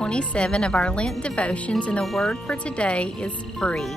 27 of our Lent devotions, and the word for today is free.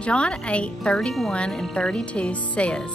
John 8 31 and 32 says,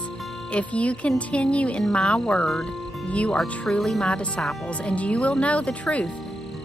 If you continue in my word, you are truly my disciples, and you will know the truth,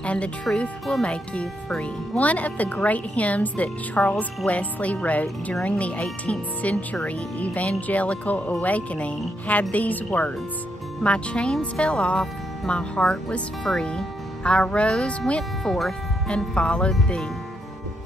and the truth will make you free. One of the great hymns that Charles Wesley wrote during the 18th century evangelical awakening had these words My chains fell off, my heart was free. I rose, went forth, and followed thee.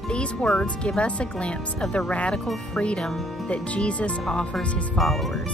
These words give us a glimpse of the radical freedom that Jesus offers his followers.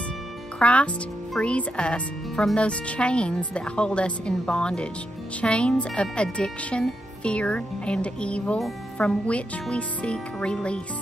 Christ frees us from those chains that hold us in bondage, chains of addiction, fear, and evil from which we seek release.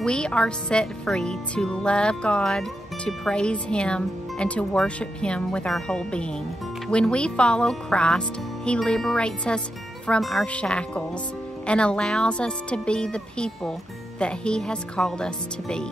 We are set free to love God, to praise Him, and to worship Him with our whole being. When we follow Christ, He liberates us from our shackles and allows us to be the people that He has called us to be.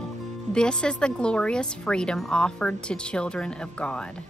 This is the glorious freedom offered to children of God.